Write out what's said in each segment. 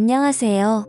안녕하세요.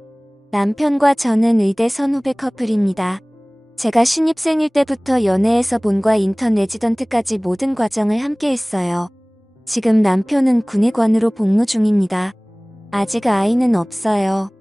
남편과 저는 의대 선후배 커플입니다. 제가 신입생일 때부터 연애에서 본과 인턴 레지던트까지 모든 과정을 함께 했어요. 지금 남편은 군의관으로 복무 중입니다. 아직 아이는 없어요.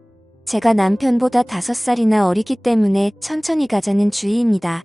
제가 남편보다 5살이나 어리기 때문에 천천히 가자는 주의입니다.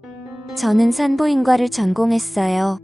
저는 산부인과를 전공했어요.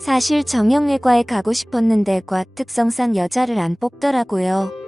사실 정형외과에 가고 싶었는데 과 특성상 여자를 안 뽑더라고요.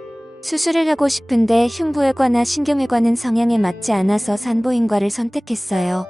수술을 하고 싶은데 흉부외과나 신경외과는 성향에 맞지 않아서 산부인과를 선택했어요.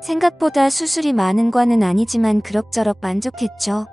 생각보다 수술이 많은 과는 아니지만 그럭저럭 만족했죠.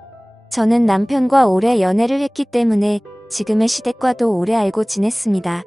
저는 남편과 오래 연애를 했기 때문에 지금의 시댁과도 오래 알고 지냈습니다.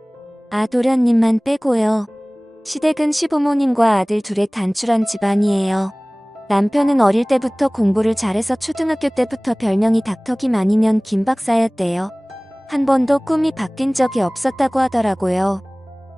아 도련님만 빼고요. 시댁은 시부모님과 아들 둘의 단출한 집안이에요. 남편은 어릴 때부터 공부를 잘해서 초등학교 때부터 별명이 닥터김 아니면 김박사였대요. 한 번도 꿈이 바뀐 적이 없었다고 하더라고요.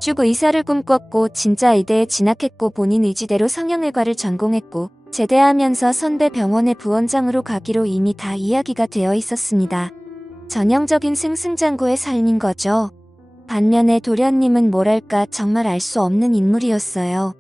쭉 의사를 꿈꿨고 진짜 의대에 진학했고 본인 의지대로 성형외과를 전공했고 제대하면서 선배 병원의 부원장으로 가기로 이미 다 이야기가 되어 있었습니다. 전형적인 승승장구의 삶인 거죠. 반면에 도련님은 뭐랄까 정말 알 수 없는 인물이었어요.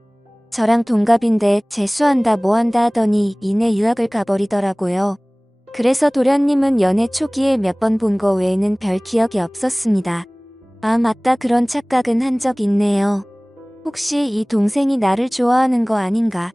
저랑 동갑인데 재수한다 뭐한다 하더니 이내 유학을 가버리더라고요. 그래서 도련님은 연애 초기에 몇 번 본 거 외에는 별 기억이 없었습니다. 아 맞다 그런 착각은 한 적 있네요. 혹시 이 동생이 나를 좋아하는 거 아닌가?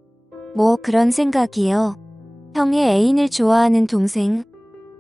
뭐 그런 생각이요. 형의 애인을 좋아하는 동생?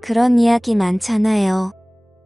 그런 이야기 많잖아요.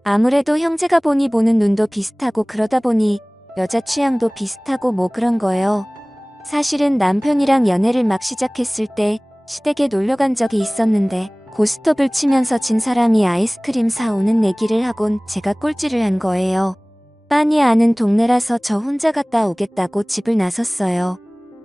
아무래도 형제가 보니 보는 눈도 비슷하고 그러다 보니 여자 취향도 비슷하고 뭐 그런 거요. 사실은 남편이랑 연애를 막 시작했을 때 시댁에 놀러 간 적이 있었는데 고스톱을 치면서 진 사람이 아이스크림 사오는 내기를 하곤 제가 꼴찌를 한 거예요. 빤히 아는 동네라서 저 혼자 갔다 오겠다고 집을 나섰어요.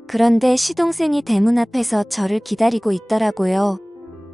그런데 시동생이 대문 앞에서 저를 기다리고 있더라고요.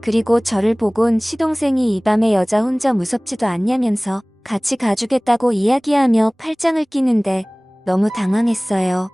그리고 저를 보곤 시동생이 이 밤에 여자 혼자 무섭지도 않냐면서 같이 가주겠다고 이야기하며 팔짱을 끼는데 너무 당황했어요.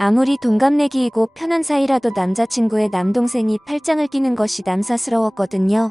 아무리 동갑내기이고 편한 사이라도 남자친구의 남동생이 팔짱을 끼는 것이 남사스러웠거든요.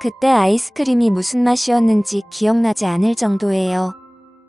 그때 아이스크림이 무슨 맛이었는지 기억나지 않을 정도예요.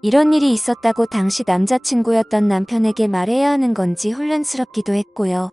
이런 일이 있었다고 당시 남자친구였던 남편에게 말해야 하는 건지 혼란스럽기도 했고요.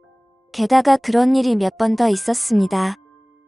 게다가 그런 일이 몇 번 더 있었습니다.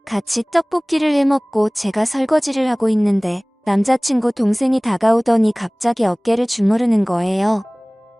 같이 떡볶이를 해먹고 제가 설거지를 하고 있는데 남자친구 동생이 다가오더니 갑자기 어깨를 주무르는 거예요.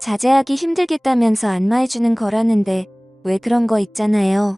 자제하기 힘들겠다면서 안마해주는 거라는데 왜 그런 거 있잖아요.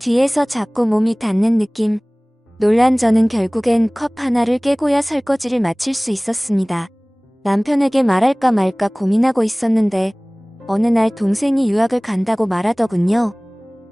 뒤에서 자꾸 몸이 닿는 느낌. 놀란 저는 결국엔 컵 하나를 깨고야 설거지를 마칠 수 있었습니다. 남편에게 말할까 말까 고민하고 있었는데 어느 날 동생이 유학을 간다고 말하더군요.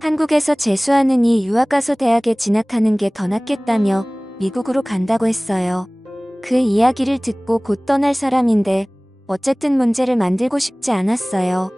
한국에서 재수하느니 유학 가서 대학에 진학하는 게 더 낫겠다며 미국으로 간다고 했어요. 그 이야기를 듣고 곧 떠날 사람인데 어쨌든 문제를 만들고 싶지 않았어요.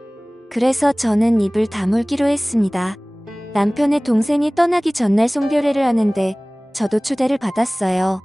그래서 저는 입을 다물기로 했습니다. 남편의 동생이 떠나기 전날 송별회를 하는데 저도 초대를 받았어요.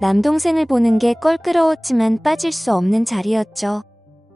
남동생을 보는 게 껄끄러웠지만 빠질 수 없는 자리였죠.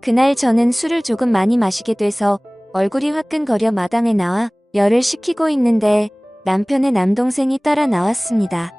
그날 저는 술을 조금 많이 마시게 돼서 얼굴이 화끈거려 마당에 나와 열을 식히고 있는데 남편의 남동생이 따라 나왔습니다.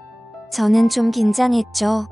저는 좀 긴장했죠.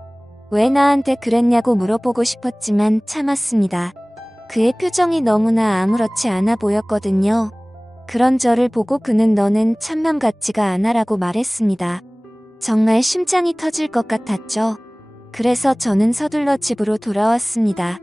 왜 나한테 그랬냐고 물어보고 싶었지만 참았습니다. 그의 표정이 너무나 아무렇지 않아 보였거든요. 그런 저를 보고 그는 너는 참남 같지가 않아라고 말했습니다. 정말 심장이 터질 것 같았죠. 그래서 저는 서둘러 집으로 돌아왔습니다.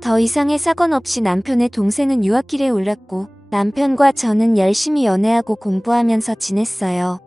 더 이상의 사건 없이 남편의 동생은 유학길에 올랐고 남편과 저는 열심히 연애하고 공부하면서 지냈어요.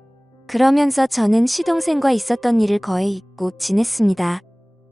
그러면서 저는 시동생과 있었던 일을 거의 잊고 지냈습니다.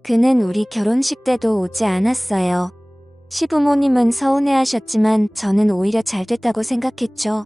그는 우리 결혼식 때도 오지 않았어요. 시부모님은 서운해하셨지만 저는 오히려 잘 됐다고 생각했죠.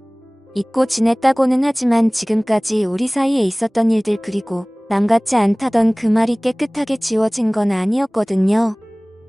잊고 지냈다고는 하지만 지금까지 우리 사이에 있었던 일들 그리고 남 같지 않다던 그 말이 깨끗하게 지워진 건 아니었거든요.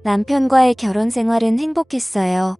남편과의 결혼 생활은 행복했어요.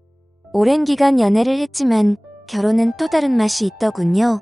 오랜 기간 연애를 했지만 결혼은 또 다른 맛이 있더군요.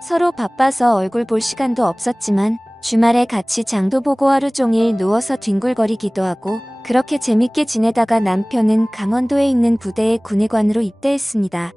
서로 바빠서 얼굴 볼 시간도 없었지만 주말에 같이 장도 보고 하루 종일 누워서 뒹굴거리기도 하고 그렇게 재밌게 지내다가 남편은 강원도에 있는 부대의 군의관으로 입대했습니다.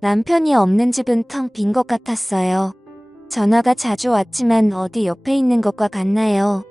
남편이 없는 집은 텅 빈 것 같았어요. 전화가 자주 왔지만 어디 옆에 있는 것과 같나요?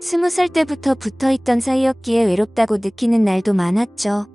스무 살 때부터 붙어 있던 사이였기에 외롭다고 느끼는 날도 많았죠.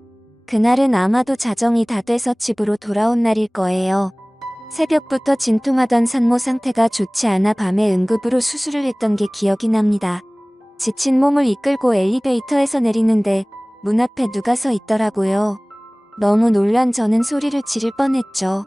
그날은 아마도 자정이 다 돼서 집으로 돌아온 날일 거예요. 새벽부터 진통하던 산모 상태가 좋지 않아 밤에 응급으로 수술을 했던 게 기억이 납니다. 지친 몸을 이끌고 엘리베이터에서 내리는데 문 앞에 누가 서 있더라고요. 너무 놀란 저는 소리를 지를 뻔했죠.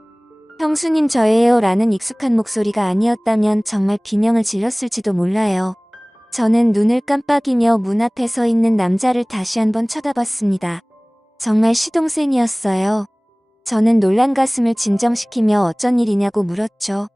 형수님 저예요 라는 익숙한 목소리가 아니었다면 정말 비명을 질렀을지도 몰라요. 저는 눈을 깜빡이며 문 앞에 서 있는 남자를 다시 한번 쳐다봤습니다. 정말 시동생이었어요. 저는 놀란 가슴을 진정시키며 어쩐 일이냐고 물었죠.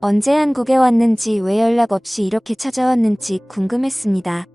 언제 한국에 왔는지 왜 연락 없이 이렇게 찾아왔는지 궁금했습니다.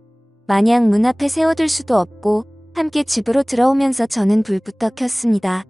마냥 문 앞에 세워둘 수도 없고 함께 집으로 들어오면서 저는 불부터 켰습니다.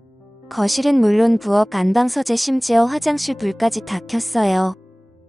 거실은 물론 부엌 안방 서재 심지어 화장실 불까지 다 켰어요.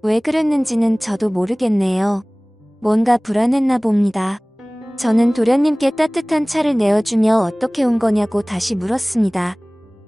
왜 그랬는지는 저도 모르겠네요. 뭔가 불안했나 봅니다. 저는 도련님께 따뜻한 차를 내어주며 어떻게 온 거냐고 다시 물었습니다.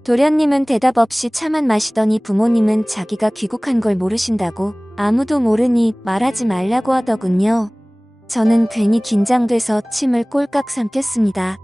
도련님은 대답 없이 차만 마시더니 부모님은 자기가 귀국한 걸 모르신다고 아무도 모르니 말하지 말라고 하더군요. 저는 괜히 긴장돼서 침을 꼴깍 삼켰습니다.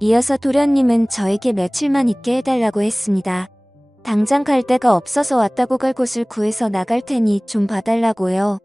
이어서 도련님은 저에게 며칠만 있게 해달라고 했습니다. 당장 갈 데가 없어서 왔다고 갈 곳을 구해서 나갈 테니 좀 봐달라고요.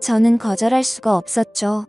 저는 거절할 수가 없었죠.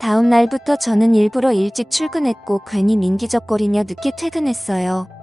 다음 날부터 저는 일부러 일찍 출근했고 괜히 민기적거리며 늦게 퇴근했어요.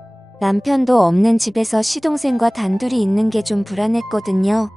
남편도 없는 집에서 시동생과 단둘이 있는 게 좀 불안했거든요.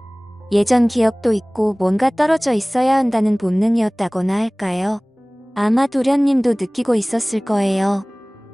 예전 기억도 있고 뭔가 떨어져 있어야 한다는 본능이었다거나 할까요? 아마 도련님도 느끼고 있었을 거예요.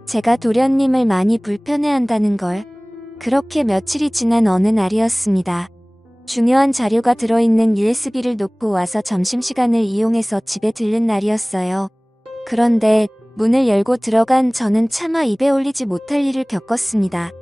제가 도련님을 많이 불편해한다는 걸. 그렇게 며칠이 지난 어느 날이었습니다. 중요한 자료가 들어있는 USB를 놓고 와서 점심시간을 이용해서 집에 들른 날이었어요. 그런데 문을 열고 들어간 저는 차마 입에 올리지 못할 일을 겪었습니다.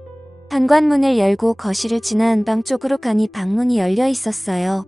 현관문을 열고 거실을 지나 안방 쪽으로 가니 방문이 열려 있었어요.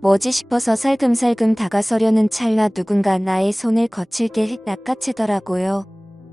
뭐지 싶어서 살금살금 다가서려는 찰나 누군가 나의 손을 거칠게 낚아채더라고요.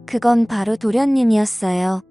그건 바로 도련님이었어요.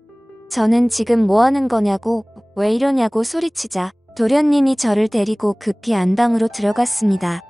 저는 지금 뭐 하는 거냐고, 왜 이러냐고 소리치자 도련님이 저를 데리고 급히 안방으로 들어갔습니다.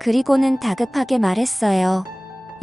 그리고는 다급하게 말했어요.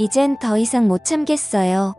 이젠 더 이상 못 참겠어요.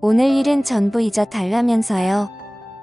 오늘 일은 전부 잊어 달라면서요.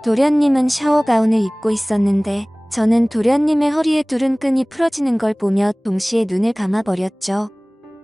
도련님은 샤워 가운을 입고 있었는데 저는 도련님의 허리에 두른 끈이 풀어지는 걸 보며 동시에 눈을 감아버렸죠.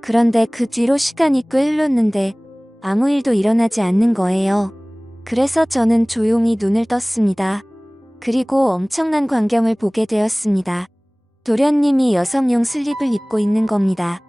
그런데 그 뒤로 시간이 꽤 흘렀는데 아무 일도 일어나지 않는 거예요. 그래서 저는 조용히 눈을 떴습니다. 그리고 엄청난 광경을 보게 되었습니다. 도련님이 여성용 슬립을 입고 있는 겁니다.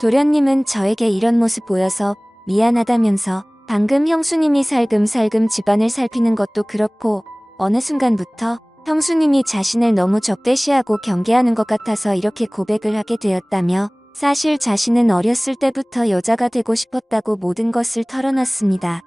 도련님은 저에게 이런 모습 보여서 미안하다면서 방금 형수님이 살금살금 집안을 살피는 것도 그렇고 어느 순간부터 형수님이 자신을 너무 적대시하고 경계하는 것 같아서 이렇게 고백을 하게 되었다며 사실 자신은 어렸을 때부터 여자가 되고 싶었다고 모든 것을 털어놨습니다.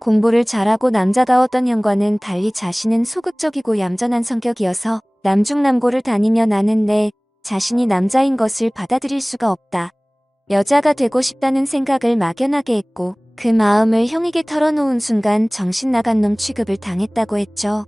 공부를 잘하고 남자다웠던 형과는 달리 자신은 소극적이고 얌전한 성격이어서 남중남고를 다니며 나는 내 자신이 남자인 것을 받아들일 수가 없다. 여자가 되고 싶다는 생각을 막연하게 했고 그 마음을 형에게 털어놓은 순간 정신 나간 놈 취급을 당했다고 했죠.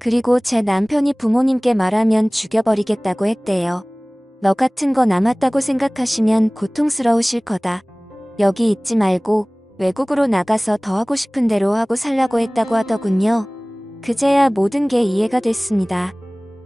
그리고 제 남편이 부모님께 말하면 죽여버리겠다고 했대요. 너 같은 거 남았다고 생각하시면 고통스러우실 거다. 여기 있지 말고 외국으로 나가서 더 하고 싶은 대로 하고 살라고 했다고 하더군요. 그제야 모든 게 이해가 됐습니다.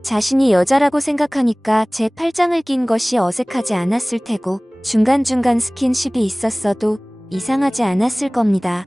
자신이 여자라고 생각하니까 제 팔짱을 낀 것이 어색하지 않았을 테고 중간중간 스킨십이 있었어도 이상하지 않았을 겁니다.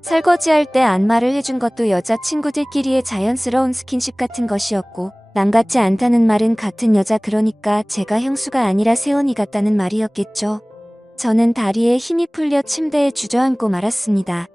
설거지할 때 안마를 해준 것도 여자친구들끼리의 자연스러운 스킨십 같은 것이었고 남 같지 않다는 말은 같은 여자 그러니까 제가 형수가 아니라 세원이 같다는 말이었겠죠. 저는 다리에 힘이 풀려 침대에 주저앉고 말았습니다.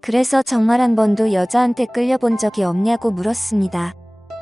그래서 정말 한 번도 여자한테 끌려본 적이 없냐고 물었습니다.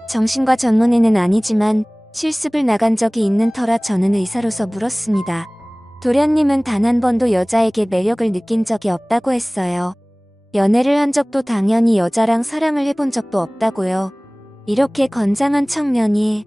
정신과 전문의는 아니지만 실습을 나간 적이 있는 터라 저는 의사로서 물었습니다. 도련님은 단 한 번도 여자에게 매력을 느낀 적이 없다고 했어요. 연애를 한 적도 당연히 여자랑 사랑을 해본 적도 없다고요. 이렇게 건장한 청년이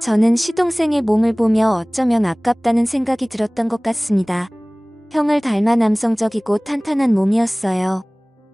저는 시동생의 몸을 보며 어쩌면 아깝다는 생각이 들었던 것 같습니다. 형을 닮아 남성적이고 탄탄한 몸이었어요.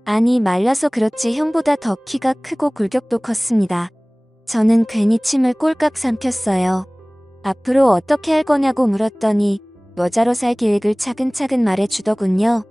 아니 말라서 그렇지 형보다 더 키가 크고 골격도 컸습니다. 저는 괜히 침을 꼴깍 삼켰어요. 앞으로 어떻게 할 거냐고 물었더니 여자로 살 계획을 차근차근 말해주더군요.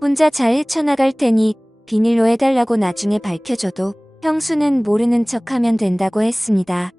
혼자 잘 헤쳐나갈 테니 비밀로 해달라고 나중에 밝혀줘도 형수는 모르는 척 하면 된다고 했습니다.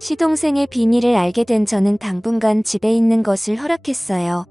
시동생의 비밀을 알게 된 저는 당분간 집에 있는 것을 허락했어요.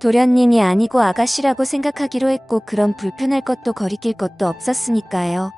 도련님이 아니고 아가씨라고 생각하기로 했고 그런 불편할 것도 거리낄 것도 없었으니까요.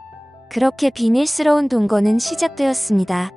그렇게 비밀스러운 동거는 시작되었습니다.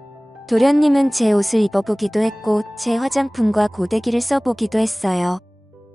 도련님은 제 옷을 입어보기도 했고 제 화장품과 고데기를 써보기도 했어요.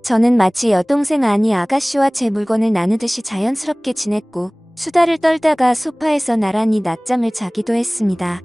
저는 마치 여동생 아니 아가씨와 제 물건을 나누듯이 자연스럽게 지냈고 수다를 떨다가 소파에서 나란히 낮잠을 자기도 했습니다.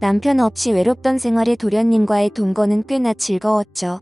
남편 없이 외롭던 생활에 도련님과의 동거는 꽤나 즐거웠죠.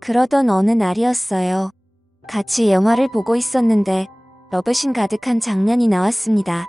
그러던 어느 날이었어요. 같이 영화를 보고 있었는데 러브신 가득한 장면이 나왔습니다.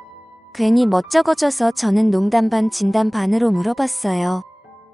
괜히 멋쩍어져서 저는 농담 반 진담 반으로 물어봤어요.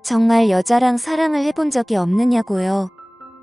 정말 여자랑 사랑을 해본 적이 없느냐고요.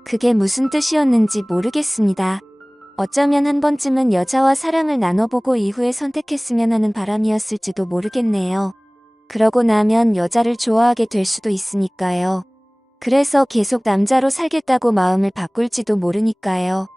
그게 무슨 뜻이었는지 모르겠습니다. 어쩌면 한 번쯤은 여자와 사랑을 나눠보고 이후에 선택했으면 하는 바람이었을지도 모르겠네요. 그러고 나면 여자를 좋아하게 될 수도 있으니까요. 그래서 계속 남자로 살겠다고 마음을 바꿀지도 모르니까요.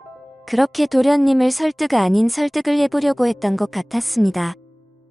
그렇게 도련님을 설득 아닌 설득을 해보려고 했던 것 같았습니다.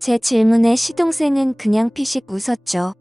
제 질문에 시동생은 그냥 피식 웃었죠.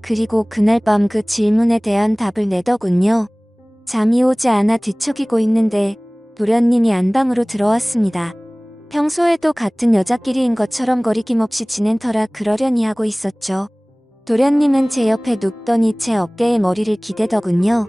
그리고 그날 밤 그 질문에 대한 답을 내더군요. 잠이 오지 않아 뒤척이고 있는데 도련님이 안방으로 들어왔습니다. 평소에도 같은 여자끼리인 것처럼 거리낌 없이 지낸 터라 그러려니 하고 있었죠. 도련님은 제 옆에 눕더니 제 어깨에 머리를 기대더군요.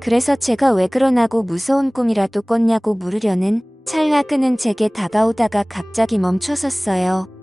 그래서 제가 왜 그러나고 무서운 꿈이라도 꿨냐고 물으려는 찰나 끄는 제게 다가오다가 갑자기 멈춰섰어요.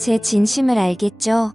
제 진심을 알겠죠?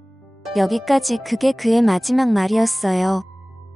여기까지 그게 그의 마지막 말이었어요.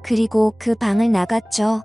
그리고 그 방을 나갔죠.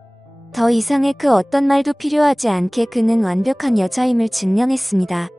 더 이상의 그 어떤 말도 필요하지 않게 그는 완벽한 여자임을 증명했습니다.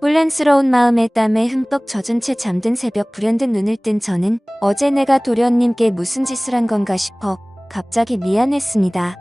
혼란스러운 마음에 땀에 흠뻑 젖은 채 잠든 새벽 불현듯 눈을 뜬 저는 어제 내가 도련님께 무슨 짓을 한 건가 싶어 갑자기 미안했습니다.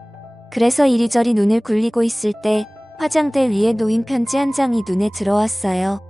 그래서 이리저리 눈을 굴리고 있을 때 화장대 위에 놓인 편지 한 장이 눈에 들어왔어요.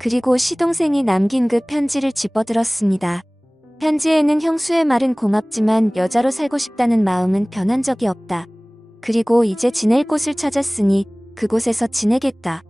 그리고 시동생이 남긴 그 편지를 집어들었습니다. 편지에는 형수의 말은 고맙지만 여자로 살고 싶다는 마음은 변한 적이 없다. 그리고 이제 지낼 곳을 찾았으니 그곳에서 지내겠다.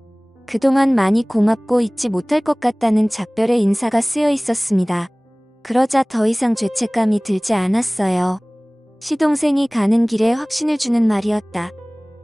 그동안 많이 고맙고 잊지 못할 것 같다는 작별의 인사가 쓰여 있었습니다. 그러자 더 이상 죄책감이 들지 않았어요. 시동생이 가는 길에 확신을 주는 말이었다.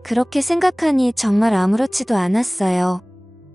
그렇게 생각하니 정말 아무렇지도 않았어요.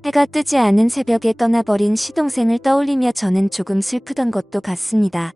해가 뜨지 않은 새벽에 떠나버린 시동생을 떠올리며 저는 조금 슬프던 것도 같습니다.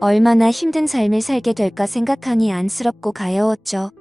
얼마나 힘든 삶을 살게 될까 생각하니 안쓰럽고 가여웠죠.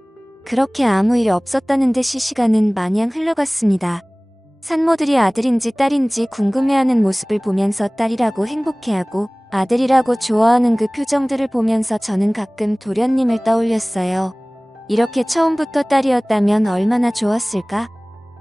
그렇게 아무 일 없었다는 듯이 시간은 마냥 흘러갔습니다. 산모들이 아들인지 딸인지 궁금해하는 모습을 보면서 딸이라고 행복해하고 아들이라고 좋아하는 그 표정들을 보면서 저는 가끔 도련님을 떠올렸어요. 이렇게 처음부터 딸이었다면 얼마나 좋았을까?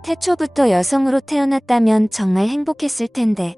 태초부터 여성으로 태어났다면 정말 행복했을 텐데.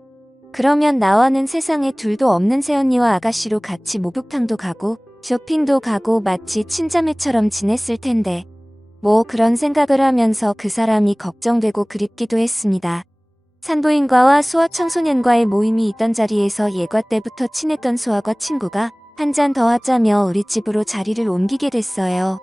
그러면 나와는 세상에 둘도 없는 새언니와 아가씨로 같이 목욕탕도 가고 쇼핑도 가고 마치 친자매처럼 지냈을 텐데. 뭐 그런 생각을 하면서 그 사람이 걱정되고 그립기도 했습니다. 산부인과와 소아 청소년과의 모임이 있던 자리에서 예과 때부터 친했던 소아과 친구가 한 잔 더 하자며 우리 집으로 자리를 옮기게 됐어요.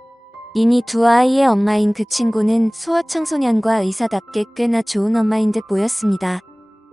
이미 두 아이의 엄마인 그 친구는 소아청소년과 의사답게 꽤나 좋은 엄마인 듯 보였습니다.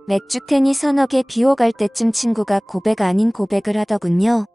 맥주캔이 서너 개 비워갈 때쯤 친구가 고백 아닌 고백을 하더군요.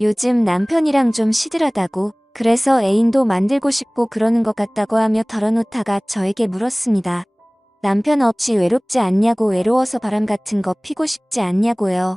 요즘 남편이랑 좀 시들하다고 그래서 애인도 만들고 싶고 그러는 것 같다고 하며 털어놓다가 저에게 물었습니다. 남편 없이 외롭지 않냐고 외로워서 바람 같은 거 피고 싶지 않냐고요.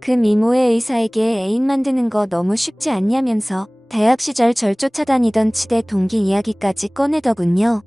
그 미모의 의사에게 애인 만드는 거 너무 쉽지 않냐면서 대학 시절 절 쫓아다니던 치대 동기 이야기까지 꺼내더군요.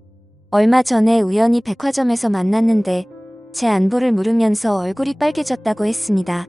얼마 전에 우연히 백화점에서 만났는데 제 안부를 물으면서 얼굴이 빨개졌다고 했습니다.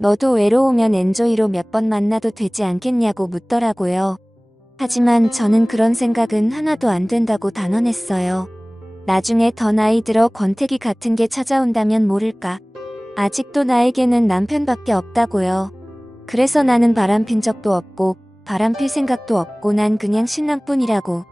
너도 외로우면 엔조이로 몇 번 만나도 되지 않겠냐고 묻더라고요. 하지만 저는 그런 생각은 하나도 안 된다고 단언했어요. 나중에 더 나이 들어 권태기 같은 게 찾아온다면 모를까. 아직도 나에게는 남편밖에 없다고요. 그래서 나는 바람 핀 적도 없고 바람 필 생각도 없고 난 그냥 신랑뿐이라고.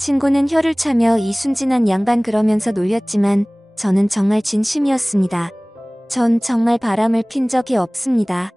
친구는 혀를 차며 이 순진한 양반 그러면서 놀렸지만 저는 정말 진심이었습니다. 전 정말 바람을 핀 적이 없습니다.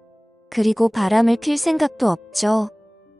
그리고 바람을 필 생각도 없죠.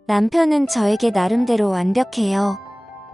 남편은 저에게 나름대로 완벽해요.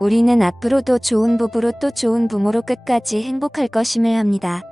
우리는 앞으로도 좋은 부부로 또 좋은 부모로 끝까지 행복할 것임을 합니다.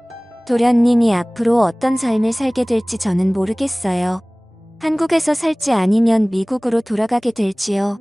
도련님이 앞으로 어떤 삶을 살게 될지 저는 모르겠어요. 한국에서 살지 아니면 미국으로 돌아가게 될지요.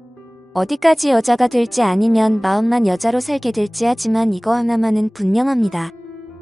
어디까지 여자가 될지 아니면 마음만 여자로 살게 될지 하지만 이거 하나만은 분명합니다.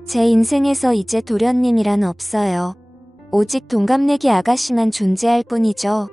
제 인생에서 이제 도련님이란 없어요. 오직 동갑내기 아가씨만 존재할 뿐이죠.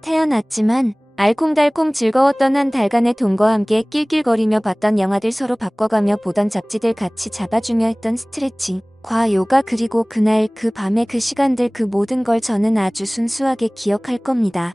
태어났지만 알콩달콩 즐거웠던 한 달간의 동과 함께 낄낄거리며 봤던 영화들 서로 바꿔가며 보던 잡지들 같이 잡아주며 했던 스트레칭, 과 요가 그리고 그날 그 밤의 그 시간들 그 모든 걸 저는 아주 순수하게 기억할 겁니다.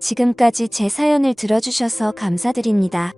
지금까지 제 사연을 들어주셔서 감사드립니다.